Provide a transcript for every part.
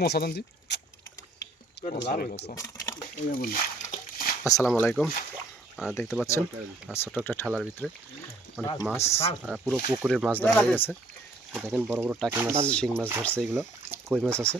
মশা দান দি আসসালামু আলাইকুম দেখতে পাচ্ছেন ছোট একটা ঠালার ভিতরে অনেক মাছ পুরো পুকুরের মাছ ধরা হয়ে গেছে দেখেন বড় বড় টাকি মাছ শিং মাছ ধরছে এগুলো কই মাছ আছে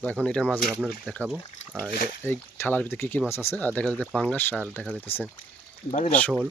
তো এখন এটার মাছগুলো আপনার দেখাবো আর এটা এই ঠালার ভিতরে কী কী মাছ আছে আর দেখা যাচ্ছে পাঙ্গাস আর দেখা যাইতেছে শোল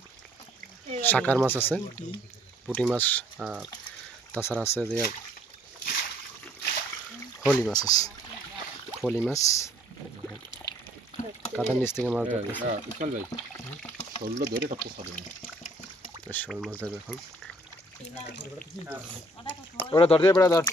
শাকার মাছ আছে পুঁটি মাছ আর তাছাড়া আছে যে হলি মাছ আছে হলি মাছ কাদার নিচ থেকে মাছ পোষা শোল মাছ ধরবে এখন ওটা ধর দিয়ে বেড়া ধর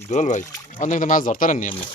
দুলাল ভাই অনেক মাছ ধরতারেন নি এমনি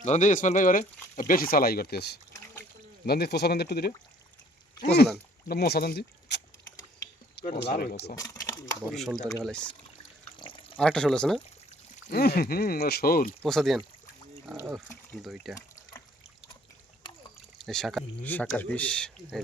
ধরেন দি ইসমাইল ভাই ওরে বেশি চালাই করতে আছে ধরেন দি পোষা দান একটু এটা মশা দান দি বড় শোল তৈরি ফেলাইছে আরেকটা শোল আছে না? হুম শোল। পোষা দিয়েন। দুইটা। এই শাকা শাকার পিস এই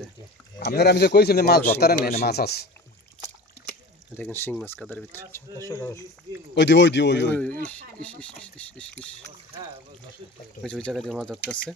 আমি যে কইছিলাম যে মাছ ধরতারেন নি মাছ আছে। দেখেন শিং মাছ কাদার ভিতরে ওই দি ওই ওই ওই ওই, জায়গা দিয়ে মাছ ধরতে আসছে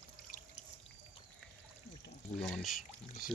মানুষ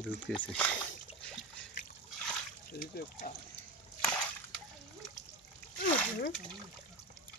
দুধ পেয়েছে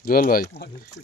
জুয়েল ভাই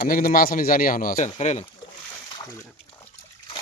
আপনি কিন্তু মাছ আমি জানি এখনও আছেন ফেরেলেন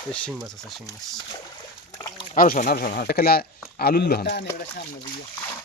এই শিং মাছ আছে শিং মাছ। আরও শোন আরও শোন আর খালি আলুল হন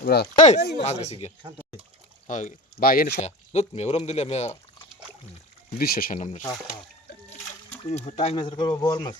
এবার এই! মাছ গেছি গিয়ে। হয় ভাই এনে শোন। দুধ মে ওরম দিলে আমি বিশ্বাস হয় না তুমি টাইম মেজার করব বল মাছ।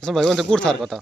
আচ্ছা ভাই ওখান থেকে গুড় কথা।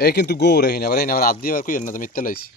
এই কিন্তু গো রে হিনে আবার হিনে আবার আদি আবার কই না তো মিথ্যা লাইছি।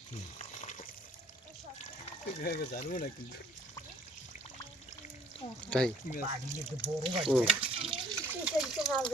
তাই? ও।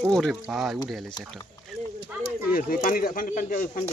ওরে ভাই উড়ে এলেছে একটা। পানি পানি পানি পানি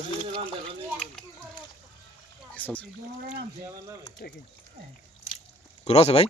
গুড় আছে ভাই?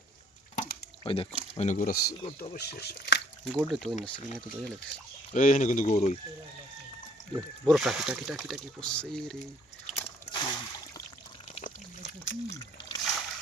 ওই দেখ ওই না গুড় আছে। গোডে তো না সিনে তো দয়া লাগছে। এই হিনে কিন্তু গৌর ওই বড় টাকি টাকি টাকি টাকি পড়ছে রে।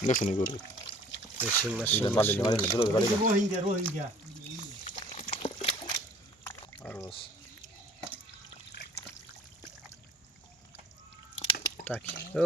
দেখছেন গৌর। বালি শিং বালি মাছ। দুলো বালি রোহিঙ্গা রোহিঙ্গা। আর বাস টাকি ও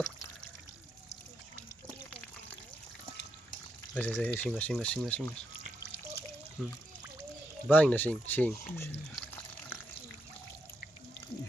এই যে এই শিং মাছ শিং মাছ শিং মাছ শিং মাছ হুম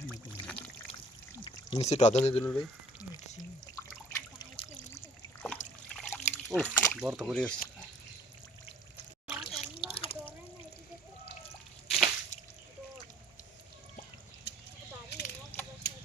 বাং না শিং শিং নিচে টাদা দিয়ে দিল ভাই ও বড় তো করে আছে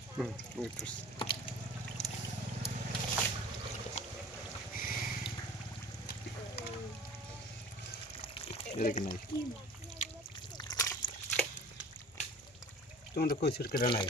হুম ওই তো। এদিকে নাই তোমাদের কই কেটে নাই?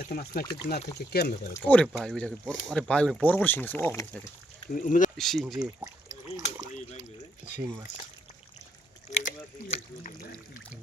এত মাছ না কেটে না থেকে কেমন করে ওরে ভাই ওই জায়গায় বড় আরে ভাই ওরে বড় বড় শিং আছে ও ওই জায়গায়। উমেদ শিং রে শিং মাছ।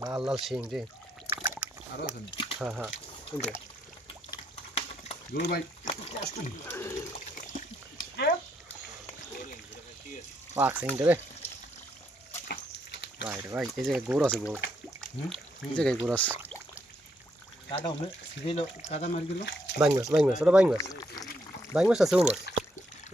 লাল লাল শিং রে আর আছে হ্যাঁ হ্যাঁ। যে। ভাই। পাক শিং রে। ভাই রে ভাই এই জায়গায় গোর আছে বড় জায়গায় গোর আছে। কাদা উমে সিগেলো কাদা মারি গেল বাইং মাছ বাইং মাছ ওটা বাইং মাছ। বাইং মাছ আছে ও মাছ।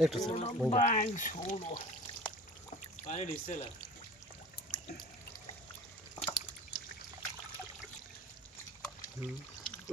একটু।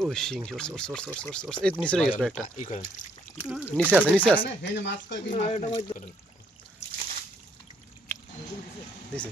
ও শিং সরছে সরছে সরছে সরছে সরছে এই নিচে রয়ে একটা ই করেন। নিচে আছে নিচে আছে। মাছ কই দিছে।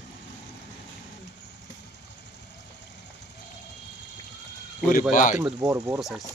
ওরে ভাই। হাতের মধ্যে বড় বড় সাইজ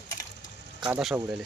কাদা সব উড়ে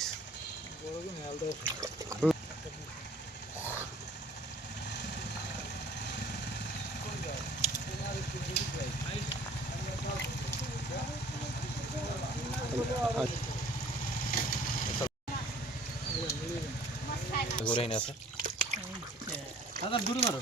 দূরে মারো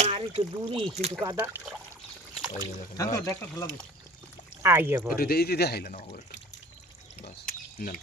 মারে তো দূরই কিন্তু কাদা আইয়া একটু দে- এই যে দেখাইলেন আমার একটু। বাস নেন।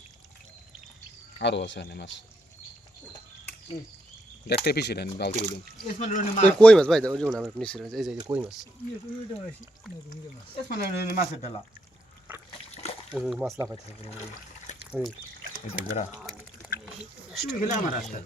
আরও আছে এখানে মাছ। দেখতে পিছিয়ে নেন বালতি দিন। মাছ। ওই কই মাছ ভাই? ওই যেমন আমরা নিচে রয়েছে, এই যে কই মাছ? রনি মাছের বেলা মাছ ওই এটা বেড়া। গেলে আমার রাস্তা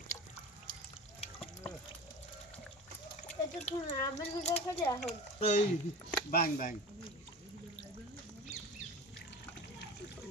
এটা তো আমের ভিতরে খালি এখন। ওই বাং বাং।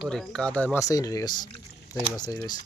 ওরে কাদায় মাছেই রয়ে গেছে। এই মাছেই রয়েছে।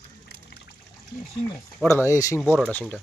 ওটা না এই শিং বড়টা শিংটা।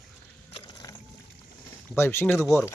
ভাই শিংটা কিন্তু বড়।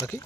নাকি?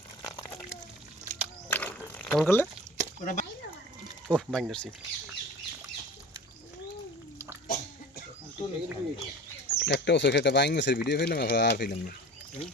কেমন করলে? ওটা ও বাইন্ডার শিং একটা ওষুধ খেতে বাইং মাছের ভিডিও ফেললাম আর ফেললাম না।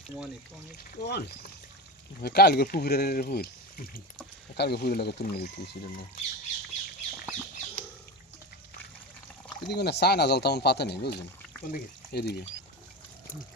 কোন কালকে পুকুরের পুকুর। কালকে পুকুরের লাগে তুলনা দিতে ছিলেন না এদিকে না চা না জল তেমন পাতা নেই বুঝলেন বাং এদিকে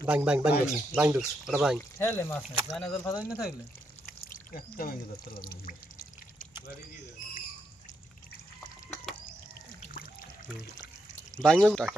বাং বাং ঢুকছে বাং ঢুকছে ওটা বাং খেলে মাছ নেই জল না থাকলে একটা ভাঙে যাচ্ছে টাকি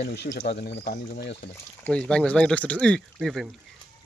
এনে উসে উসে পানি জমাই আসছিল ওই বাং বাং ঢুকছে ঢুকছে। এই ওই প্রেম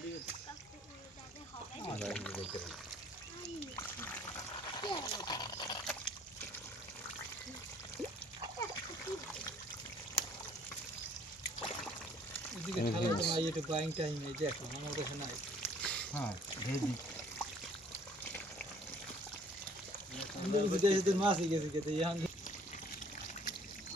এদিকে খেলে তো নাই একটু বাইং টাইম এই দেখো আমার কাছে নাই হ্যাঁ ভেজি আমি বিদেশে দিন মাছ গেছে খেতে এখন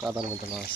কাদার মধ্যে মাছ।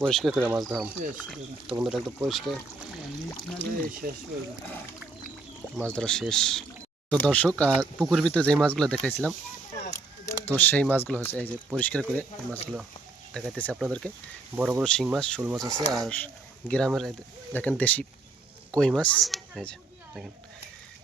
পরিষ্কার করে মাছ ধরাম। তো বন্ধুরা একদম পরিষ্কার। মাছ ধরা শেষ। তো দর্শক আহ, পুকুরের ভিতরে যে মাছগুলো দেখাইছিলাম তো সেই মাছগুলো হচ্ছে এই যে পরিষ্কার করে এই মাছগুলো দেখাইতেছি আপনাদেরকে। বড় বড় শিং মাছ শোল মাছ আছে আর গ্রামের দেখেন দেশি কই মাছ। এই যে দেখেন।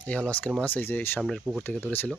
এই হলো আজকের মাছ এই যে সামনের পুকুর থেকে ধরেছিল।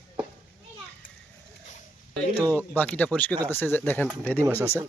তো বাকিটা পরিষ্কার করতেছে দেখেন ভেদি মাছ আছে।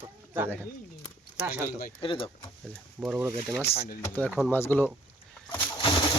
দেখেন। বড় বড় ভেদি মাছ। তো এখন মাছগুলো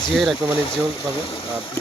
জিয়ে রাখবে মানে জিওভাবে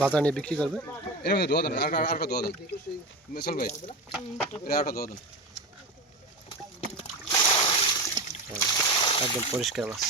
বাজার নিয়ে বিক্রি করবে এর মধ্যে দোয়া দেন আর আর একটা দোয়া দেন চল ভাই এর একটা দোয়া দেন একদম পরিষ্কার মাছ।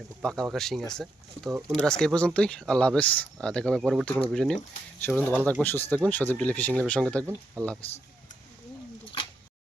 একদম পাকা পাকা শিং আছে। তো বন্ধুরা, আজকে এই পর্যন্তই। আল্লাহ হাফেজ। দেখা হবে পরবর্তী কোনো ভিডিও নিয়ে। সে পর্যন্ত ভালো থাকবেন, সুস্থ থাকবেন। সজীব ডেলি ফিশিং ল্যাবের সঙ্গে থাকবেন। আল্লাহ হাফেজ।